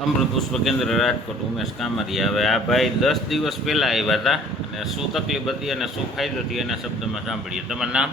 અમૃત પુષ્પ કેન્દ્ર રાજકોટ ઉમેશ કામરિયા હવે આ ભાઈ દસ દિવસ પહેલાં આવ્યા હતા અને શું તકલીફ હતી અને શું ફાયદો થયો એના શબ્દમાં સાંભળીએ. તમારું નામ?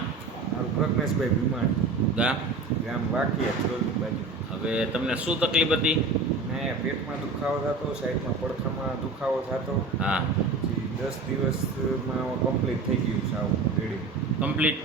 મારું પ્રજ્ઞેશભાઈ ભીમાણ. ગામ? ગામ વાકીયા હવે તમને શું તકલીફ હતી? ને પેટમાં દુખાવો થતો સાઈડમાં પડખામાં દુખાવો થતો. હા. દસ દિવસમાં કમ્પ્લીટ થઈ ગયું સાવ રેડી કમ્પ્લીટ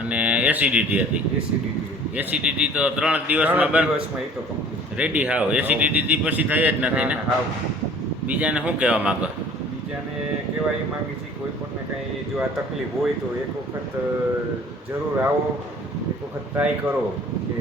અને એસિડિટી હતી? એસિડિટી એસિડિટી તો ત્રણ દિવસમાં બંધ? દિવસમાં એ તો કમ્પ્લીટ રેડી હાવ. એસિડિટી પછી થઈ જ નથી ને હાવ. બીજાને શું કહેવા માંગો? બીજાને કહેવા એ માંગી છે કોઈ પણને કાંઈ જો આ તકલીફ હોય તો એક વખત જરૂર આવો. એક વખત ટ્રાય કરો કે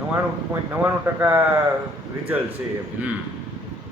નવ્વાણું પોઈન્ટ નવ્વાણું ટકા રિઝલ્ટ છે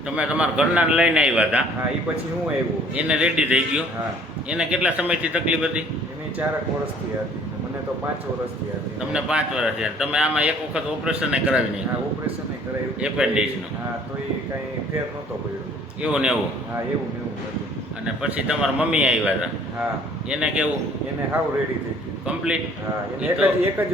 તમે તમારા ઘરના લઈને આવ્યા હતા. હા એ પછી હું આવ્યો. એને રેડી થઈ ગયું. હા. એને કેટલા સમયથી તકલીફ હતી? એને ચારક વર્ષથી હતી. મને તો પાંચ વર્ષથી હતી. તમને પાંચ વર્ષ છે તમે આમાં એક વખત ઓપરેશન કરાવી નહીં. હા ઓપરેશન કરાવ્યું Appendix હા તો એ કાંઈ ફેર નહોતો પડ્યો. એવું ને એવું? હા એવું ને એવું હતું. અને પછી તમારા મમ્મી આવ્યા હતા. હા. એને કેવું? એને હાવ રેડી થઈ ગયું. કમ્પ્લીટ હા એને એક જ એક જ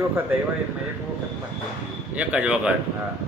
વખત આવ્યા એમાં એક વખત એક જ વખત.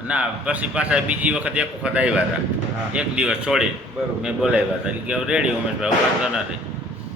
ના પછી પાછા બીજી વખત એક વખત આવ્યા હતા. એક દિવસ છોડી મેં બોલાવ્યા હતા. કે રેડી ઉમેશભાઈ વાંધો નથી.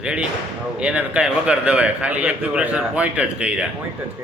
રેડી એને કાંઈ વગર દવાય ખાલી એક પ્રેશર પોઈન્ટ જ કર્યા.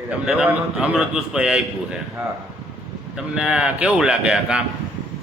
તમને અમૃત પુષ્પ આપ્યું છે. તમને કેવું લાગે આ કામ?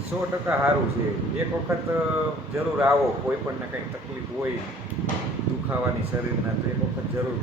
સો ટકા સારું છે. એક વખત જરૂર આવો કોઈ પણને કંઈ તકલીફ હોય દુખાવાની શરીરના તો એક વખત જરૂર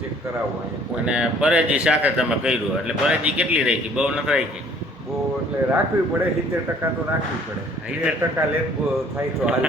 ચેક કરાવો અહીંયા. અને પરેજી સાથે તમે કર્યું એટલે પરેજી કેટલી રાખી? બહુ નથી રાખી? બહુ એટલે રાખવી પડે સિત્તેર ટકા તો રાખવી પડે. સિત્તેર ટકા લેટ થાય તો હાલે.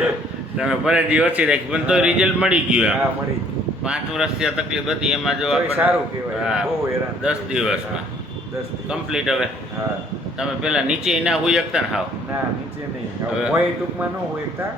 તમે પરેજી ઓછી રાખી પણ તો રિઝલ્ટ મળી ગયું હા મળી ગયું. પાંચ વર્ષથી આ તકલીફ હતી એમાં જો સારું કહેવાય. બહુ હેરાન દસ. દિવસમાં. હા, દસ કમ્પ્લીટ હવે. હા. તમે પેલા નીચે ના હોઈ શકતા ને હાવ. ના નીચે નહીં. કોઈ ટૂંકમાં ન હોય એકતા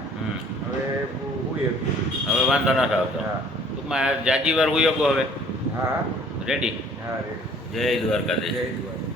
હવે હોય હવે વાંધો નથી આવતો હા. ટૂંકમાં જાજી વાર હોઈ શકો હવે. હા. રેડી હા રેડી જય દ્વારકાધીશ. જય દ્વારકા